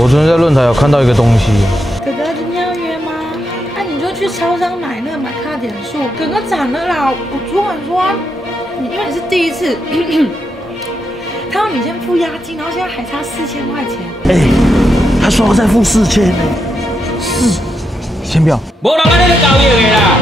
我昨天在论坛有看到一个东西，哥哥今天要约吗？那、你就去超商买那个买卡点数。哥哥涨了啦！我主管说你因为你是第一次，他要你先付押金，然后现在还差四千块钱。哎、他说要再付四千呢，四，先不要。无人安尼咧交易的啦，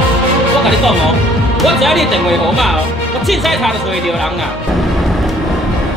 我跟你讲哦，我只要你的电话号码哦，我凊彩查就找得到人啦。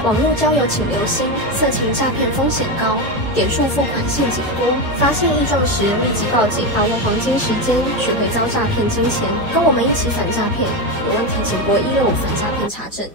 网络交友请留心，色情诈骗风险高，点数付款陷阱多，发现异状时立即报警，把握黄金时间，学会遭诈骗金钱。跟我们一起反诈骗，有问题请拨一六五反诈骗查证。